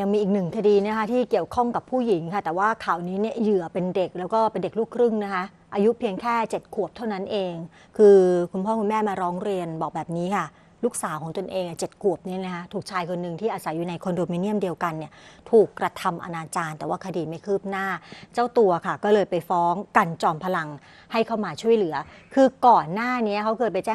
ยังมีอีกหนึ่งคดีนะคะที่เกี่ยวข้องกับผู้หญิงค่ะ แต่ว่าข่าวนี้เนี่ยเหยื่อเป็นเด็กแล้วก็เป็นเด็กลูกครึ่งนะคะ อายุเพียงแค่ 7 ขวบเท่านั้นเอง คือคุณพ่อคุณแม่มาร้องเรียนบอกแบบนี้ค่ะ ลูกสาวของตนเองเจ็ดขวบเนี่ยนะคะถูกชายคนหนึ่งที่อาศัยอยู่ในคอนโดมิเนียมเดียวกันเนี่ยถูกกระทำอนาจารแต่ว่าคดีไม่คืบหน้า เจ้าตัวค่ะ ก็เลยไปฟ้องกันจอมพลังให้เข้ามาช่วยเหลือ คือก่อนหน้านี้เขาเคยไปแจ้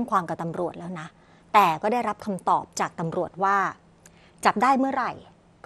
งความกับตำรวจแล้วนะแต่ก็ได้รับคำตอบจากตำรวจว่า จับได้เมื่อไหร่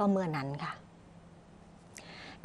ก็เมื่อนั้นค่ะ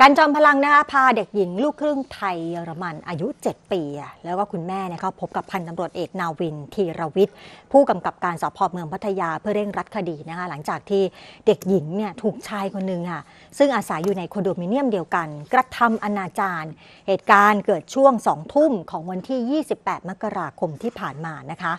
การจอมพลังนะคะพาเด็กหญิงลูกครึ่งไทยเยอรมันอายุ 7 ปีอะแล้วก็คุณแม่เนี่ยเขาพบกับพันตำรวจเอกนาวินทีรวิทย์ ผู้กำกับการสพเมืองพัทยาเพื่อเร่งรัดคดีนะคะหลังจากที่เด็กหญิงเนี่ยถูกชายคนหนึ่งค่ะ ซึ่งอาศัยอยู่ในคอนโดมิเนียมเดียวกัน กระทำอนาจารเหตุการณ์เกิดช่วงสองทุ่มของวันที่ 28 มกราคมที่ผ่านมานะคะ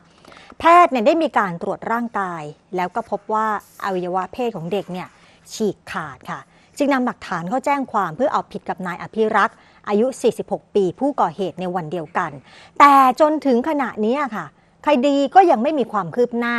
แพทย์เนี่ยได้มีการตรวจร่างกาย แล้วก็พบว่าอวัยวะเพศของเด็กเนี่ย ฉีกขาดค่ะ จึงนำหลักฐานเข้าแจ้งความเพื่อเอาผิดกับนายอภิรักษ์อายุ 46 ปี ผู้ก่อเหตุในวันเดียวกัน แต่จนถึงขณะนี้ค่ะคดีก็ยังไม่มีความคืบหน้า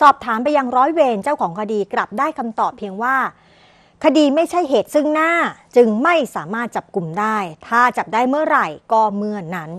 สอบถามไปยังร้อยเวรเจ้าของคดีกลับได้คำตอบเพียงว่า คดีไม่ใช่เหตุซึ่งหน้าจึงไม่สามารถจับกลุ่มได้ ถ้าจับได้เมื่อไหร่ก็เมื่อนั้น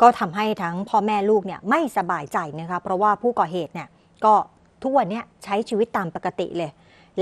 ก็ทำให้ทั้งพ่อแม่ลูกเนี่ยไม่สบายใจนะคะเพราะว่าผู้ก่อเหตุเนี่ยก็ ทุกวันเนี้ยใช้ชีวิตตามปกติเลย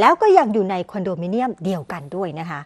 แล้วก็ยังอยู่ในคอนโดมิเนียมเดียวกันด้วยนะคะ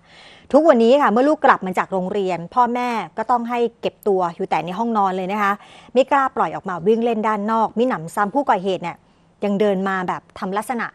ทุกวันนี้ค่ะเมื่อลูกกลับมาจากโรงเรียน พ่อแม่ก็ต้องให้เก็บตัวอยู่แต่ในห้องนอนเลยนะคะ ไม่กล้าปล่อยออกมาวิ่งเล่นด้านนอกมิหนำซ้ำผู้ก่อเหตุเนี่ยยังเดินมาแบบทำลักษณะ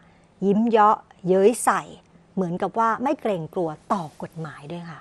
ยิ้มเยาะเย้ยใส่ เหมือนกับว่าไม่เกรงกลัวต่อกฎหมายด้วยค่ะ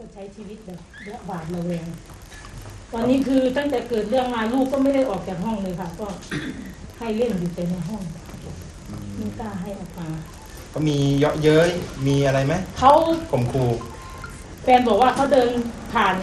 ก็ใช้ชีวิตแบบระบาดระแวง ตอนนี้คือตั้งแต่เกิดเรื่องมาลูกก็ไม่ได้ออกจากห้องเลยค่ะ ก็ให้เล่นอยู่แต่ในห้องไม่กล้าให้ออกมาก็มีเยาะเย้ยมีอะไรไหมเขาข่มขู่แฟนบอกว่าเขาเดินผ่าน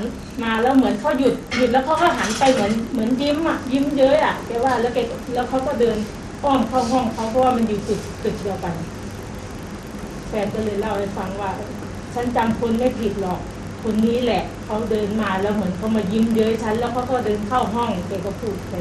มาแล้วเหมือนเขาหยุดหยุดแล้วเขาก็หันไปเหมือนเหมือนยิ้มอะยิ้มเย้ยอะแกว่าแล้วแกแล้วเขาก็เดินอ้อมเข้าห้องเขาเพราะว่ามันอยู่ตึกตึกเดียวกัน แฟนก็เลยเล่าให้ฟังว่า ฉันจำคนไม่ผิดหรอก คนนี้แหละเขาเดินมาแล้วเหมือนเขามายิ้มเย้ยฉันแล้วเขาก็เดินเข้าห้องแกก็พูดไป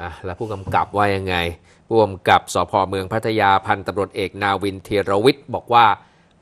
อะแล้วผู้กำกับว่ายังไงผู้กำกับสพเมืองพัทยาพันตำรวจเอกนาวินเทรวิทย์บอกว่า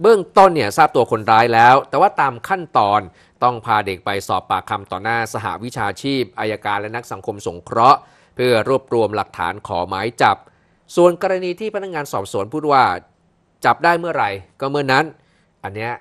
เบื้องต้นเนี่ยทราบตัวคนร้ายแล้ว แต่ว่าตามขั้นตอนต้องพาเด็กไปสอบปากคำต่อหน้าสหวิชาชีพอายการและนักสังคมสงเคราะห์ เพื่อรวบรวมหลักฐานขอหมายจับ ส่วนกรณีที่พนักงานสอบสวนพูดว่าจับได้เมื่อไหร่ ก็เมื่อนั้น อันเนี้ย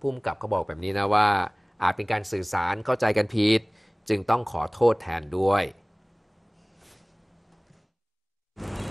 ผู้กำกับเขาบอกแบบนี้นะว่า อาจเป็นการสื่อสารเข้าใจกันผิดจึงต้องขอโทษแทนด้วย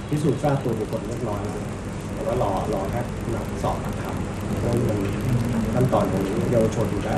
พิสูจน์ทราบตัวบุคคลเรียบร้อยแล้วแต่ว่ารอรอแค่นัดสอบปากคำเพราะมันขั้นตอนของเยาวชนก็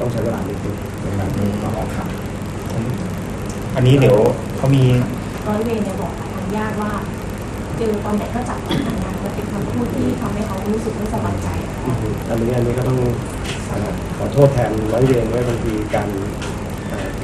ต้องใช้เวลาในการในการมาออกข่าวอันนี้เดี๋ยวเขามีร้อยเวรเนี่ยบอกกับทางญาติว่า เจอตอนไหนก็จับตอนนั้น พูดที่ทำให้เขารู้สึกไม่สบายใจอันนี้อันนี้ก็ต้องขอโทษแทนร้อยเวรด้วยบางทีการ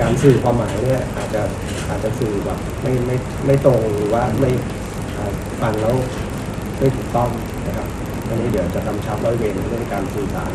การสื่อความหมายเนี่ยอาจจะอาจจะสื่อแบบไม่ไม่ไม่ตรงหรือว่าไม่ฟังแล้วไม่ถูกต้องนะครับอันนี้เดี๋ยวจะกำชับร้อยเวรเรื่องการสื่อสาร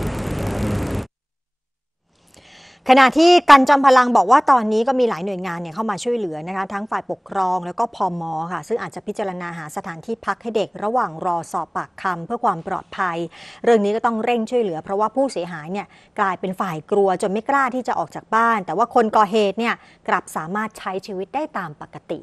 ขณะที่กันจอมพลังบอกว่าตอนนี้ก็มีหลายหน่วยงานเนี่ยเข้ามาช่วยเหลือนะคะ ทั้งฝ่ายปกครองแล้วก็พมอค่ะ ซึ่งอาจจะพิจารณาหาสถานที่พักให้เด็กระหว่างรอสอบปากคำเพื่อความปลอดภัย เรื่องนี้ก็ต้องเร่งช่วยเหลือ เพราะว่าผู้เสียหายเนี่ยกลายเป็นฝ่ายกลัวจนไม่กล้าที่จะออกจากบ้าน แต่ว่าคนก่อเหตุเนี่ยกลับสามารถใช้ชีวิตได้ตามปกติ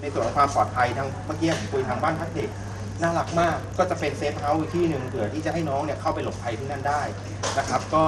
ในส่วนของความปลอดภัยทางเมื่อกี้ผมคุยทางบ้านพักเด็ก น่ารักมากก็จะเป็น safe house อีกที่หนึ่งเผื่อที่จะให้น้องเนี่ยเข้าไปหลบภัยที่นั่นได้นะครับก็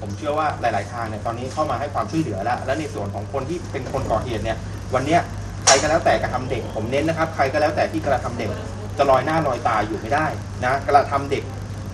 ผมเชื่อว่าหลาย ๆ ทางเนี่ยตอนนี้เข้ามาให้ความช่วยเหลือแล้ว และในส่วนของคนที่เป็นคนก่อเหตุเนี่ยวันเนี้ยใครก็แล้วแต่กระทำเด็ก ผมเน้นนะครับ ใครก็แล้วแต่ที่กระทำเด็กจะลอยหน้าลอยตาอยู่ไม่ได้นะกระทำเด็ก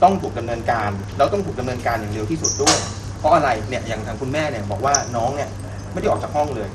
ต้องถูกดำเนินการ แล้วต้องถูกดำเนินการอย่างเร็วที่สุดด้วย เพราะอะไรเนี่ยอย่างทางคุณแม่เนี่ยบอกว่าน้องเนี่ยไม่ได้ออกจากห้องเลย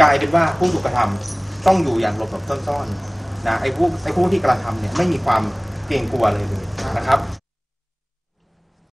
กลายเป็นว่าผู้ถูกกระทำต้องอยู่อย่างหลบหลบซ่อนๆ นะไอ้ผู้ไอ้ผู้ที่กระทำเนี่ยไม่มีความเกรงกลัวเลยเลยนะครับ